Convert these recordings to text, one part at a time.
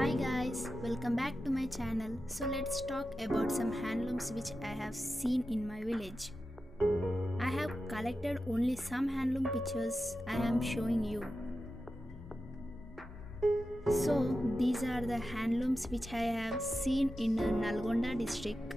Hi guys, welcome back to my channel. So let's talk about some handlooms which I have seen in my village. I have collected only some handloom pictures I am showing you. So these are the handlooms which I have seen in Nalgonda district.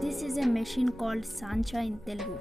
This is a machine called Sancha in Telugu.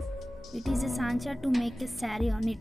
It is a Sancha to make a sari on it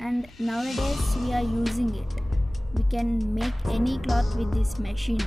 and nowadays we are using it we can make any cloth with this machine.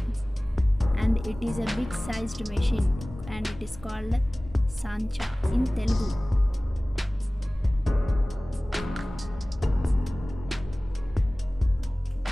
And it is a big sized machine and it is called sancha in telugu.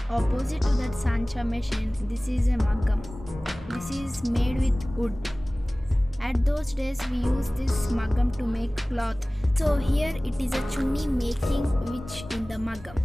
Opposite to that sancha machine this is a maggam. This is made with wood. At those days we use this maggam to make cloth. So here it is a chunni making which in the maggam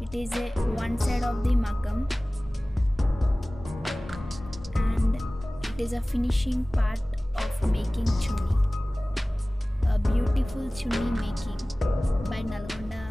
it is a one side of the maggam and it is a finishing part of making chunni a beautiful chunni making by nalgonda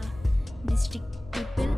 district people.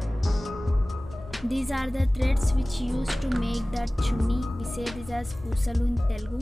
These are the threads which used to make that chunni we say this as pusalu in telugu.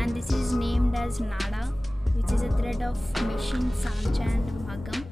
And this is named as nada which is a thread of machine sancha and maggam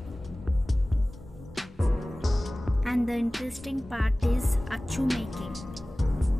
the interesting part is achu making.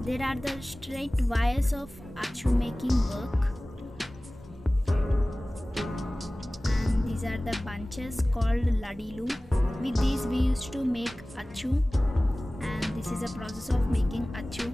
There are the straight wires of achu making work. And these are the bunches called ladilu. With these we used to make achu. And this is a process of making achu.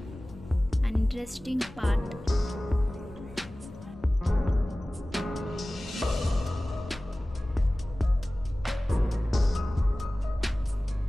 An interesting part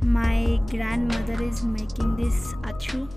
my grandmother is making this achu.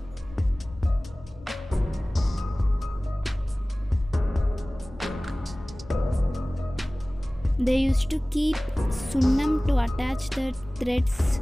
They used to keep sunnam to attach the threads.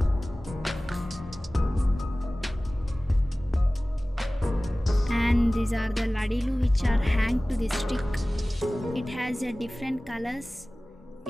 And these are the ladilu which are hanged to the stick. It has a different colors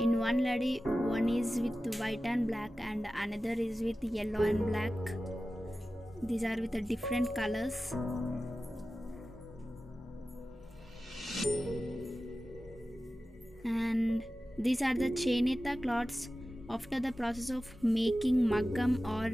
in one lady one is with white and black and another is with yellow and black. These are with a different colors. And these are the cheneta cloths. After the process of making maggam or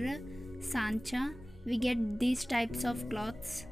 sancha we get these types of cloths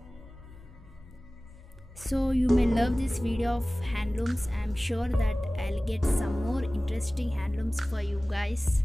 so you may love this video of handlooms. I'm sure that i'll get some more interesting handlooms for you guys.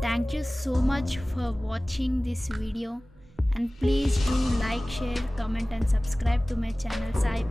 Thank you so much for watching this video. And please do like share comment and subscribe to my channel sai